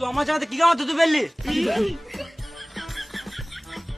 তুই আমার কি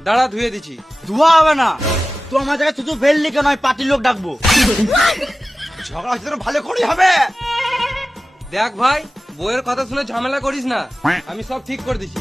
দাঁড়া, ধুয়ে দিছি ধোয়া হবে না। তুই আমার জায়গায় ফেললি কেন? আমি পার্টির লোক ডাকবো। ঝগড়া হচ্ছে ভালো করেই হবে। দেখ ভাই বইয়ের কথা শুনে ঝামেলা করিস না। আমি সব ঠিক করে দিছি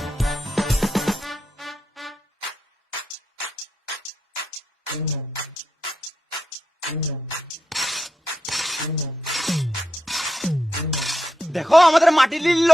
দেখো, আমাদের মাটি লিলল।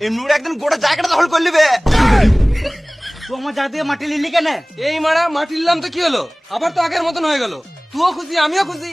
এমনি করে একদিন গোটা জায়গাটা দখল করে নেবে। তুই আমার জায়গা থেকে মাটি নিলি কেন? এই মারা মাটি নিলাম তো কি হলো? আবার তো আগের মতন হয়ে গেল। তুইও খুশি আমিও খুশি।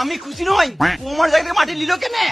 আমি খুশি নই তোমার জায়গা থেকে মাটি লিল কেনে?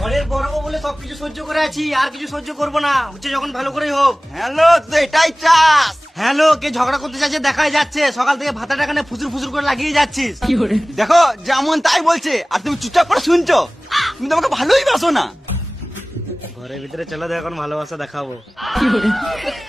ঘরের বড় বলে সবকিছু সহ্য করে আছি আর কিছু সহ্য করব না। হচ্ছে যখন ভালো করেই হোক। হ্যালো তো এটাই চাস? হ্যালো কে ঝগড়া করতে চাইছে দেখাই যাচ্ছে। সকাল থেকে ভাতা টাকানে ফুসুর ফুসুর করে লাগিয়ে যাচ্ছিস। দেখো যেমন তাই বলছে আর তুমি চুপচাপ করে শুনছো। তুমি তো আমাকে ভালোই বাসো না। ঘরের ভিতরে চলে তো এখন ভালোবাসা দেখাবো।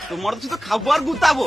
তোমার তো শুধু খাব আর গুতাবো।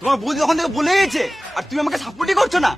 তোমার বৌদি যখন থেকে বলে গেছে আর তুমি আমাকে সাপোর্টই করছ না।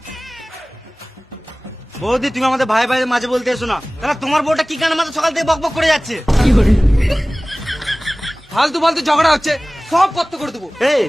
বৌদি তুমি আমাদের ভাই ভাই মাঝে বলতে এসো না। তাহলে তোমার বউটা কি কারণে আমাদের সকাল থেকে বক বক করে যাচ্ছে? ফালতু ফালতু ঝগড়া হচ্ছে সব কত করে দেবো। এই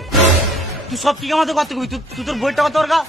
তুই সব কি কামাতে করতে কবি তুই তোর বইটা কত দরকার?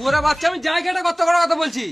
পুরা বাচ্চা আমি জায়গাটা কত করার কথা বলছি।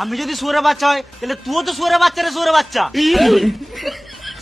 আমি যদি সুরে বাচ্চা হয় তাহলে তুইও তো সুরে বাচ্চা রে সুরে বাচ্চা।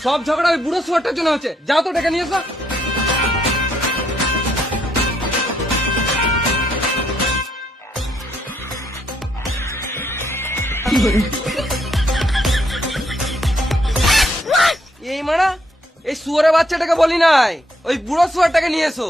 সব ঝগড়া ওই বুড়ো শুয়ারটার জন্য হচ্ছে। যাও তো ডেকে নিয়ে এসো। এই মানা এই শুয়ারের বাচ্চাটাকে বলি নাই ওই বুড়ো শুয়ারটাকে নিয়ে এসো।